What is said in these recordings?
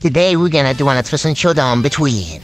today we're gonna do an interesting showdown between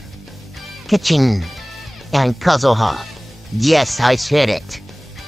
Keqing and Kazuha. Yes, I said it.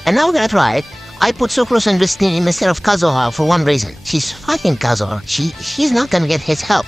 And now we're gonna try it. I put Sucrose in this team instead of Kazuha for one reason. She's fighting Kazuha. She she's not gonna get his help.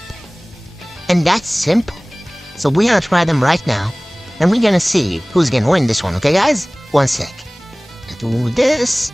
And that's simple. So we're gonna try them right now. And we're gonna see who's gonna win this one, okay guys? One sec. Do this.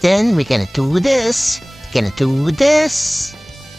Then we're gonna do this. Gonna do this.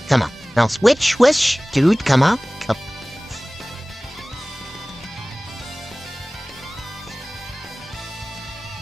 Come on. Now switch, switch. Dude, come on. Come.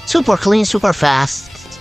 Super clean, super fast.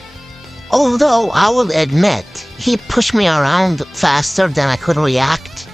Although I will admit, he pushed me around faster than I could react.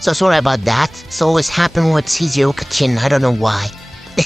So sorry about that. It's always happened with Shizuo Kachin, I don't know why.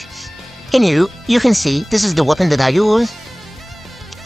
Anywho, you you can see this is the weapon that I use.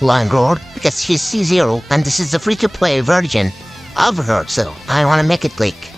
Lion Roar, because he's C0 and this is the free-to-play version of her, so I want to make it like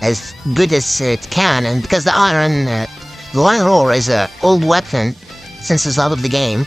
as good as it can, and because the Iron, uh, the Lion Roar is a old weapon since the start of the game,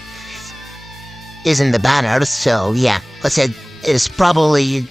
is in the banner, so yeah, let's say it's probably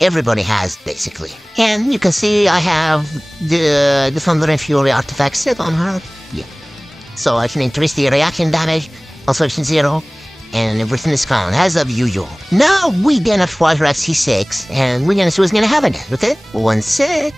everybody has basically. And you can see I have the the Thundering Fury artifact set on her. Yeah. So I can increase the reaction damage, also action zero, and everything is gone as of usual. Now we gonna try her at C6, and we're gonna see what's gonna happen, okay? One sec.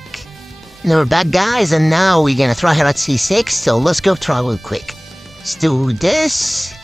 No bad guys, and now we're gonna try her at C6, so let's go try real quick. Let's do this.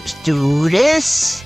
Let's do this.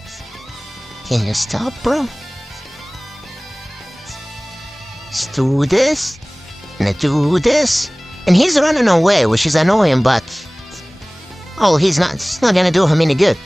Can you stop, bro? Let's do this. And do this. And he's running away, which is annoying, but... Oh, he's not, it's not gonna do him any good.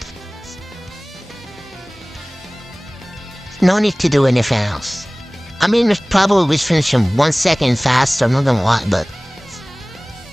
No need to do anything else. I mean, it probably was finish him one second faster, not gonna lie, but...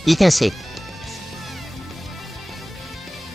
You can see.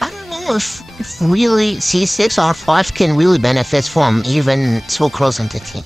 I don't know if, if really C6 or 5 can really benefit from even so close entity.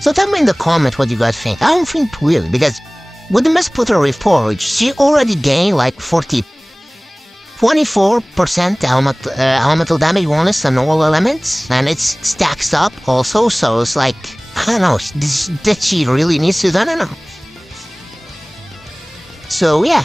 So tell me in the comment what you guys think. I don't think really, because with the Putter report, she already gained like 40 24% element, uh, elemental damage bonus on all elements, and it stacks up also, so it's like, I don't know, this, that she really needs to, I don't know. So yeah,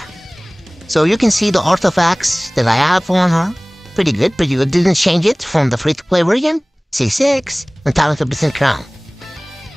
so you can see the artifacts that I have on her. Pretty good, but you Didn't change it from the free-to-play version. C6, and talented percent crown.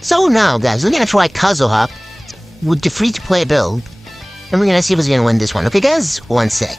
So now, guys, we're gonna try Kazuha with the free-to-play build, and we're gonna see who's gonna win this one. Okay, guys? One sec.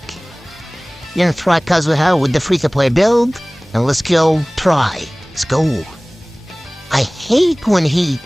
We're gonna try Kazuha with the free-to-play build, and let's go try. Let's go. I hate when he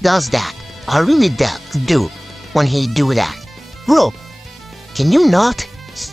does that. I really do when he do that. Bro, can you not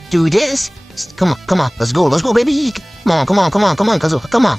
do this? Come on, come on, let's go, let's go, baby. Come on, come on, come on, come on, Kazuha, come on.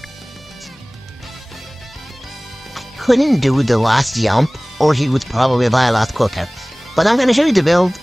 I couldn't do the last jump, or he would probably die a lot quicker. But I'm gonna show you the build.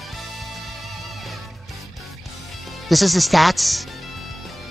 This is the stats.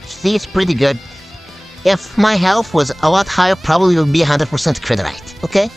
See, it's pretty good. If my health was a lot higher, probably would be 100% crit rate, okay?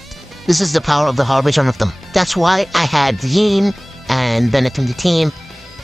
This is the power of the Harbinger of Dawn. That's why I had Jean and Bennett in the team.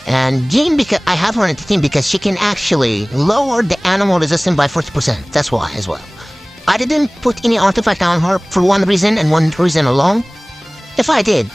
And Jean, because I have her in the team because she can actually lower the Anemo resistance by 40%. That's why as well. I didn't put any artifact on her for one reason and one reason alone. If I did,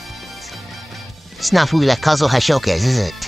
it's not really like Kazuha Showcase, is it?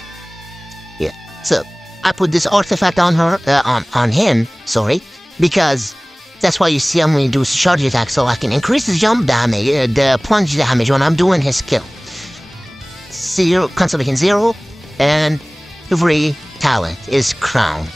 So, I put this artifact on her, uh, on, on him, sorry, because that's why you see him when he does charge attack, so I can increase the jump damage, uh, the plunge damage when I'm doing his skill. Zero, constellation zero, and every talent is crowned.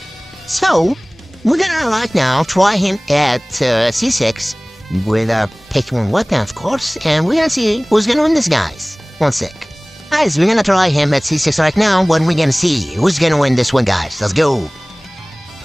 So, we're gonna right now try him at uh, C6 with pick one weapon, of course, and we're gonna see who's gonna win this, guys. One sec. Guys, we're gonna try him at C6 right now, when we're gonna see who's gonna win this one, guys. Let's go.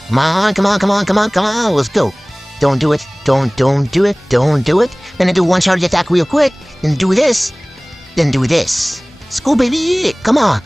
Come on, come on, come on, come on, come on, let's go. Don't do it, don't, don't do it, don't do it. Then I do one charge attack real quick, then do this, then do this. Let's go, baby, come on.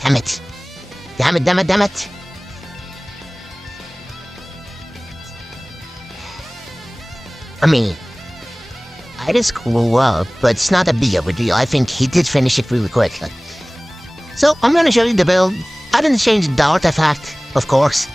Damn it. Damn it, damn it, damn it. I mean, I just cool up, but it's not a big of a deal. I think he did finish it really quickly. So, I'm gonna show you the build. I didn't change the artifact, of course.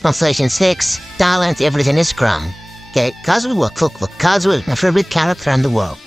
Translation 6, talent, everything is crown. Okay, Kazuha, look, cook Kazuha is my favorite character in the world.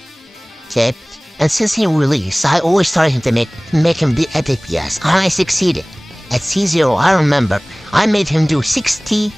Okay? And since he released, I always started him to make make him be at DPS, and I succeeded. At C0, I remember, I made him do 60,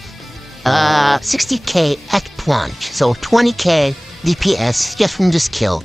uh, 60k at plunge, so 20k DPS just from this kill.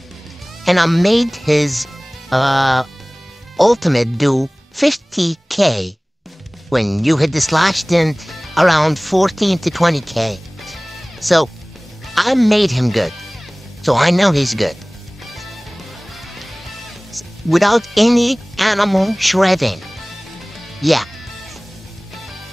And I made his, uh, ultimate do 50k when you hit the slash, then around 14 to 20k. So, I made him good. So I know he's good without any Anemo shredding. Yeah.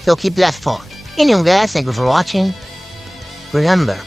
So keep that thought. Anyway, guys, thank you for watching. Remember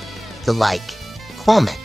to like, comment,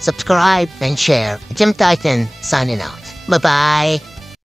subscribe, and share. GemTitan signing out. Bye-bye.